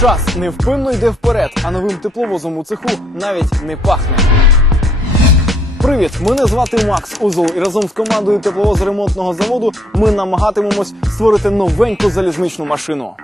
Час невпинно йде вперед, а новим тепловозом у цеху навіть не пахне. Привіт, мене звати Макс Узол, і разом з командою тепловозоремонтного заводу ми намагатимемось створити новеньку залізничну машину.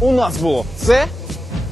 У нас було це,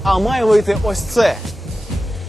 а має вийти ось це.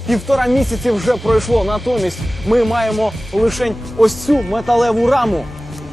Півтора місяці вже пройшло. Натомість ми маємо лише ось цю металеву раму.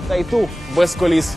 Та й ту без коліс.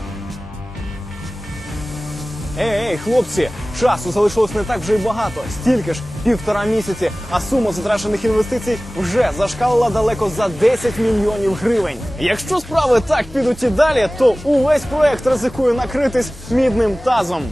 Ей, ей, хлопці, часу залишилось не так вже й багато. Стільки ж півтора місяці, а сума затрачених інвестицій вже зашкалила далеко за 10 мільйонів гривень. Якщо справи так підуть і далі, то увесь проект ризикує накритись мідним тазом.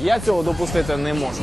Я цього допустити не можу.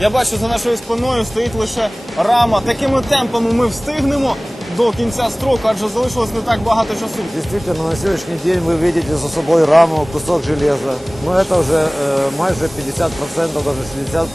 Я бачу, за нашою спиною стоїть лише рама. Такими темпами ми встигнемо до кінця строку, адже залишилось не так багато часу. Действительно, на сегодняшний день вы видите за собой раму, кусок железа. Но это уже э, майже 50%, даже 60%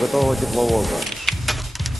готового тепловоза.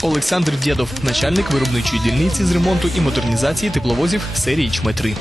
Олександр Дєдов, начальник виробничої дільниці з ремонту і модернізації тепловозів серії Чме-3.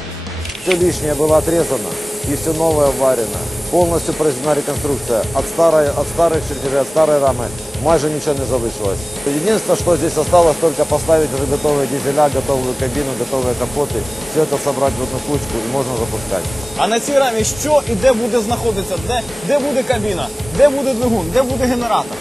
Все лишнее было отрезано и все новое варено. Полностью произведена реконструкция. От старой, от старых чертежей, от старой рамы майже ничего не залишилось. Единственное, что здесь осталось, только поставить уже готовые дизеля, готовую кабину, готовые капоты. Все это собрать в одну кучку и можно запускать. А на цій рамі що і де буде знаходитися? Де, де буде кабіна? Де буде двигун? Де буде генератор?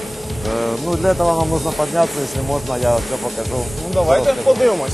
Э, ну, для этого нам нужно подняться, если можно, я все покажу. Ну давайте подивимось.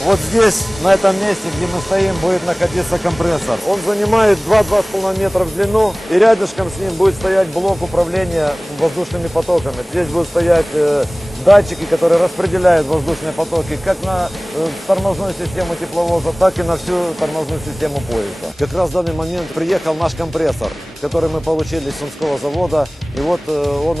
Вот здесь, на этом месте, где мы стоим, будет находиться компрессор. Он занимает 2-2,5 метра в длину, и рядышком с ним будет стоять блок управления воздушными потоками. Здесь будут стоять э, датчики, которые распределяют воздушные потоки как на э, тормозную систему тепловоза, так и на всю тормозную систему поезда. Как раз в данный момент приехал наш компрессор, который мы получили с Сумского завода, и вот э, он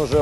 уже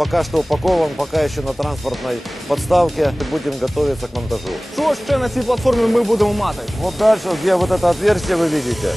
пока что упакован, пока еще на транспортной подставке. Будем готовиться к монтажу. Що ще на цій платформі ми будемо мати? Вот дальше, где вот это отверстие вы видите,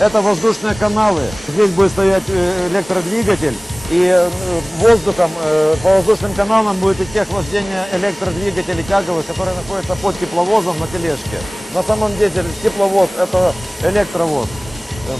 это воздушные каналы. Здесь будет стоять э, электродвигатель, и э, воздухом э, по воздушным каналам будет идти охлаждение электродвигателей тяговых, которые находятся под тепловозом на тележке. На самом деле тепловоз – это электровоз.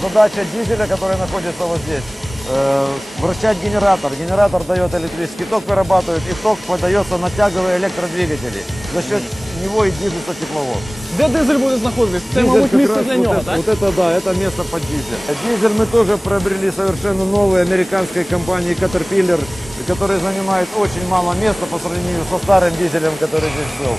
Задача дизеля, который находится вот здесь, э, вращать генератор. Генератор дает электрический ток, вырабатывает, и ток подается на тяговые электродвигатели. За счет него и движется тепловоз. Де дизель буде знаходитись? Це, Дизель мабуть, как місце раз для вот нього, это, так? Вот это да, это место под дизель. Дизель мы тоже приобрели совершенно новой американской компании Caterpillar, который занимает очень мало места по сравнению со старым дизелем, который здесь был.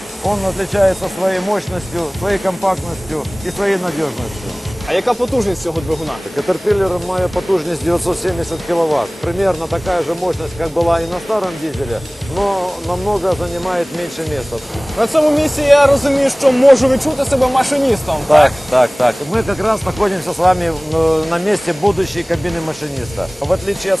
Он отличается своей мощностью, своей компактностью и своей надежностью. А яка потужність цього двигуна? Caterpillar має потужність 970 кВт. Примерно такая же мощность, как была и на старом дизеле, но намного занимает меньше места. На цьому місці я розумію, що можу відчути себе машиністом. Так, так, так. Мы как раз находимся с вами э, на месте будущей кабины машиниста. В отличие от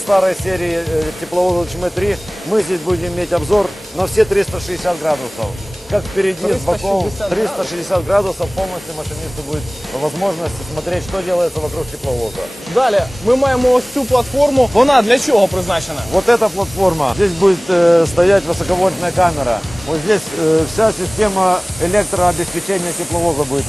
старой серии э, тепловоза ЧМ-3, мы здесь будем иметь обзор на все 360 градусов. Как впереди, с боков, 360 360 градусов полностью машинисту будет возможность смотреть, что делается вокруг тепловоза. Далі ми маємо ось цю платформу. Вона для чого призначена? Вот эта платформа. Здесь будет э, стоять высоковольтная камера. Вот здесь э, вся система электрообеспечения тепловоза будет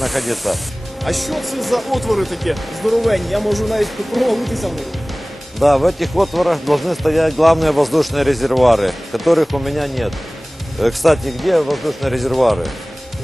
находиться. А що це за отвори такі здоровенні? Я можу навіть провалитися в них. Да, в этих отворах должны стоять главные воздушные резервуары, которых у меня нет. Э, Кстати, где воздушные резервуары?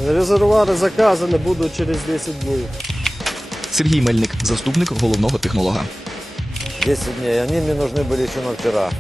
Резервуари заказані будуть через 10 днів. Сергій Мельник, заступник головного технолога. 10 дней. Они мне нужны были еще на вчера.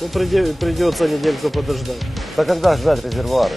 Ну, приде- придется недельку подождать. Да когда ждать резервуары?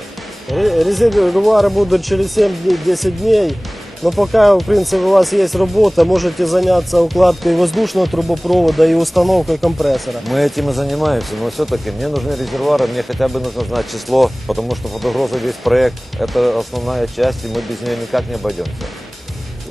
Ре- Резервуары будут через 7-10 дней. Но пока, в принципе, у вас есть работа, можете заняться укладкой воздушного трубопровода и установкой компрессора. Мы этим и занимаемся, но все-таки мне нужны резервуары, мне хотя бы нужно знать число, потому что под угрозой весь проект – это основная часть, и мы без нее никак не обойдемся.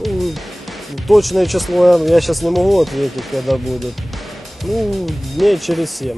Ну, точное число я сейчас не могу ответить, когда будет. Ну, дней через 7.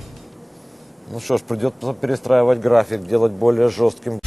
Ну что ж, придется перестраивать график, делать более жестким.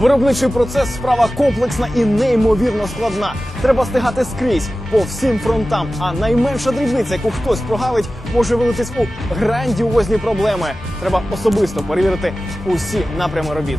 Виробничий процес справа комплексна і неймовірно складна. Треба стигати скрізь по всім фронтам. А найменша дрібниця, яку хтось прогавить, може вилитись у грандіозні проблеми. Треба особисто перевірити усі напрями робіт.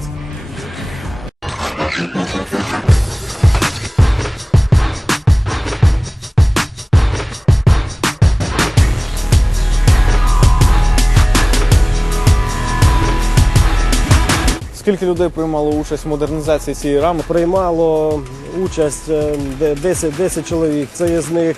Скільки людей приймало участь в модернізації цієї рами? Приймало участь е, де- 10, 10 чоловік. Це із них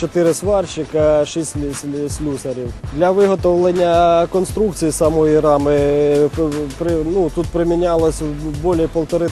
4 сварщика, 6 слюсарів. Для виготовлення конструкції самої рами е, ну, тут примінялось більше полтори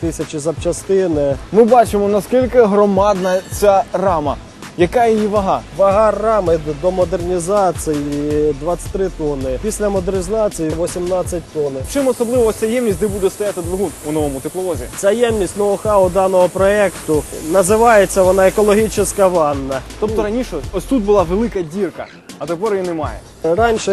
тисячі запчастин. Ми бачимо наскільки громадна ця рама. Яка її вага? Вага рами до модернізації 23 тонни. Після модернізації 18 тонн. Чим особливо ця ємність, де буде стояти двигун у новому тепловозі? Ця ємність ноу-хау даного проєкту називається вона екологічна ванна. Тобто раніше ось тут була велика дірка, а тепер її немає. Раніше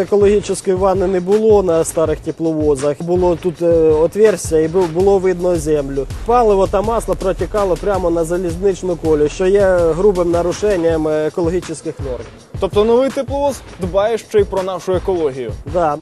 екологічної ванни не було на старих тепловозах. Було тут е, отверстя і було видно землю. Паливо та масло протікало прямо на залізничну колію, що є грубим нарушенням е, екологічних норм. Тобто новий тепловоз дбає ще й про нашу екологію. Да.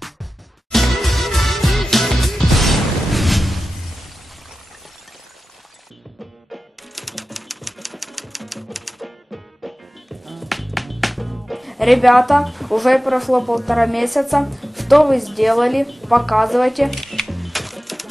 Ребята, уже прошло полтора месяца. Что вы сделали? Показывайте.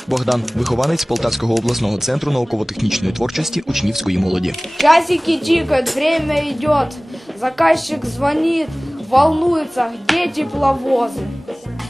Богдан, вихованець Полтавського обласного центру науково-технічної творчості учнівської молоді. Часики тикают, время идет. Заказчик звонит, волнуется, где тепловозы?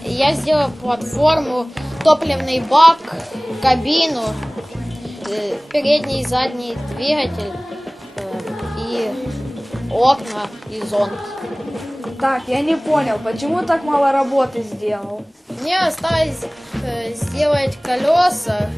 Я сделал платформу, топливный бак, кабину, э, передний и задний двигатель э, и окна и зонт. Так, я не понял, почему так мало работы сделал? Мне осталось э, сделать колеса,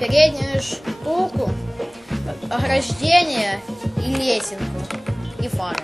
переднюю штуку, ограждение и лесенку и фары.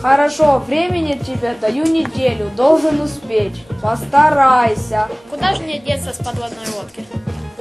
Хорошо, времени тебе даю неделю, должен успеть. Постарайся. Куда же мне деться с подводной лодки?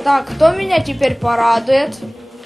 Так, кто меня теперь порадует?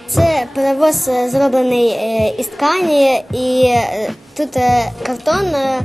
Це паровоз е, зроблений е, із ткані, і е, тут е, картон, е,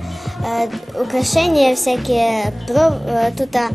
е, украшення всякі, пров, е, тут е,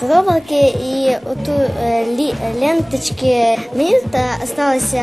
проволоки і оту е, лі, ленточки. Мені тут залишилося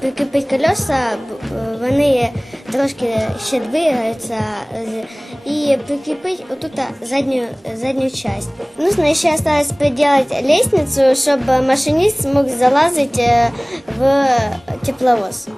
прикріпити колеса, б- е, вони трошки ще двигаються, е, і прикрепить вот тут заднюю, заднюю часть. Нужно еще осталось приделать лестницу, чтобы машинист смог залазить э, в тепловоз.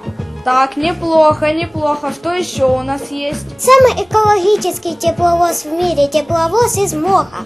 Так, неплохо, неплохо. Что еще у нас есть? Самый экологический тепловоз в мире, тепловоз из моха.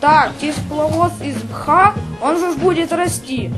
Так, тепловоз из МХА, он же ж будет расти.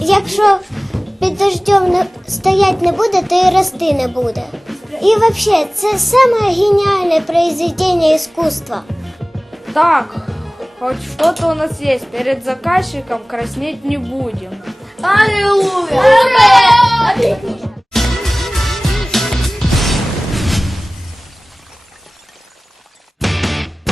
Якщо під дождем не, стоять не буде, то і рости не буде. І взагалі, це саме геніальне произведення искусства. Так, хоть что-то у нас есть. Перед заказчиком краснеть не будем. Аллилуйя! Now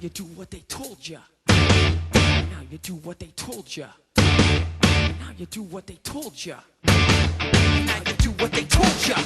You do what they told ya. Now you do what they told ya. Now you do what they told ya. Now you do what they told ya.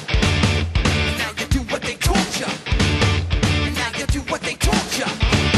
Now you do what they told ya. Now you do what they told ya.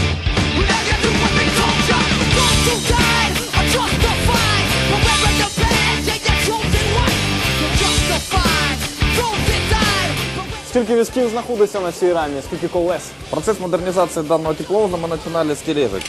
Скільки візків знаходиться на цій рамі, скільки колес? Процесс модернизации данного тепловоза мы начинали с тележек.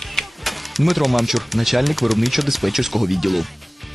Дмитро Мамчур, начальник виробничо-диспетчерського відділу.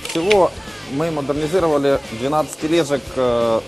Всего мы модернизировали 12 тележек э,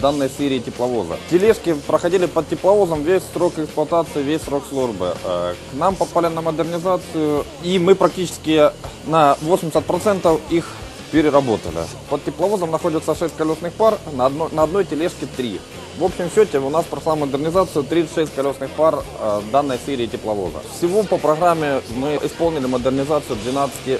данной серии тепловоза. Тележки проходили под тепловозом весь срок эксплуатации, весь срок службы. Э, К нам попали на модернизацию, и мы практически на 80% их переработали. Под тепловозом находится 6 колесных пар, на одной, на одной тележке 3. В общем счете у нас прошла модернизацию 36 колесных пар э, данной серии тепловоза. Всего по программе мы исполнили модернизацию 12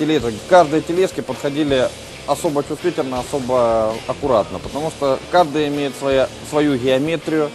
тележек. К каждой тележке подходили особо чувствительно, особо аккуратно, потому что каждый имеет своя, свою геометрию,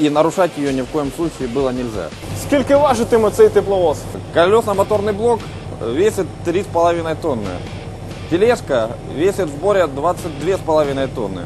и нарушать ее ни в коем случае было нельзя. Скільки важитиме цей тепловоз? Колесно-моторный блок весит 3,5 тонны. Тележка весит в сборе 22,5 тонны.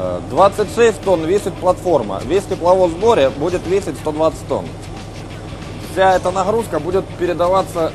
Э, 26 тонн весит платформа. Весь тепловоз в сборе будет весить 120 тонн. Вся эта нагрузка будет передаваться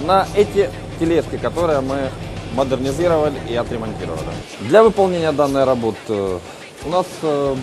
на эти тележки, которые мы модернизировали и отремонтировали. Для выполнения данной работы э, у нас э,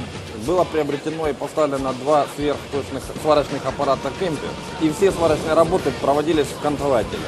было приобретено и поставлено два сверхточных сварочных аппарата «Кемпер». И все сварочные работы проводились в контрователе.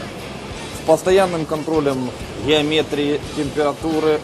С постоянным контролем геометрии, температуры,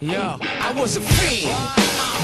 Yo, I was a fiend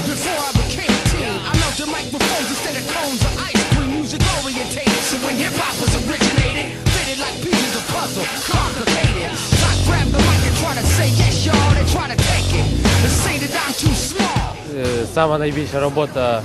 before I became a teen. I melted microphones instead of cones of ice cream. Music orientated, so when hip hop was originated, fitted like pieces of puzzle, complicated. So I grabbed the mic and try to say yes, y'all. They try to take it and say that I'm too small. Е, Сама найбільша робота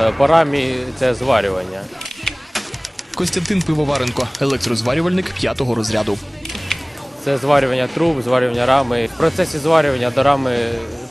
е, по рамі це зварювання. Костянтин Пивоваренко, електрозварювальник п'ятого розряду. Це зварювання труб, зварювання рами. В процесі зварювання до рами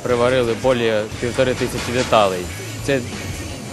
приварили більше півтори тисячі деталей. Це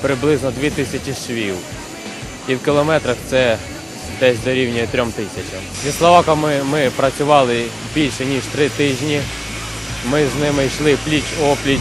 приблизно дві тисячі швів. І в кілометрах це десь дорівнює трьом тисячам. Зі словаками ми працювали більше ніж три тижні. Ми з ними йшли пліч-опліч.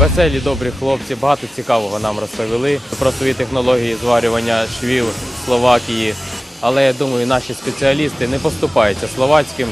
Веселі, добрі хлопці, багато цікавого нам розповіли про свої технології зварювання швів Словакії. Але я думаю, наші спеціалісти не поступаються словацьким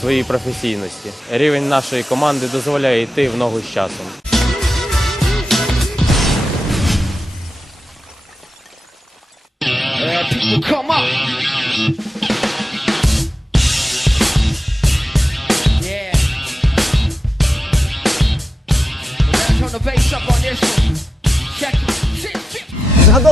своїй професійності. Рівень нашої команди дозволяє йти в ногу з часом. Come up.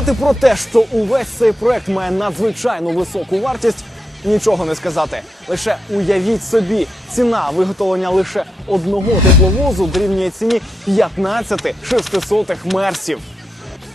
Згадати про те, що увесь цей проект має надзвичайно високу вартість, нічого не сказати. Лише уявіть собі, ціна виготовлення лише одного тепловозу дорівнює ціні 15 шестисотих мерсів.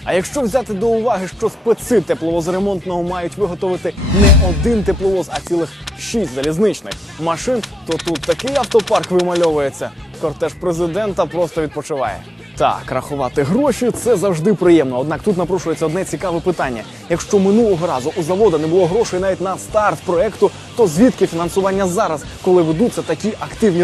А якщо взяти до уваги, що специ тепловозоремонтного мають виготовити не один тепловоз, а цілих шість залізничних машин, то тут такий автопарк вимальовується. Кортеж президента просто відпочиває. Так, рахувати гроші це завжди приємно. Однак тут напрошується одне цікаве питання: якщо минулого разу у завода не було грошей навіть на старт проекту, то звідки фінансування зараз, коли ведуться такі активні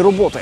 роботи?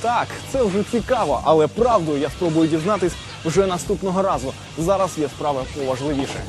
Так, це вже цікаво, але правду я спробую дізнатись вже наступного разу. Зараз є справи поважливіше.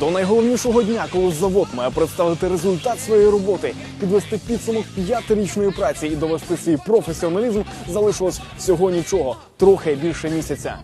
До найголовнішого дня, коли завод має представити результат своєї роботи, підвести підсумок п'ятирічної праці і довести свій професіоналізм, залишилось всього нічого, трохи більше місяця.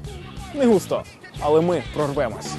Не густо, але ми прорвемось.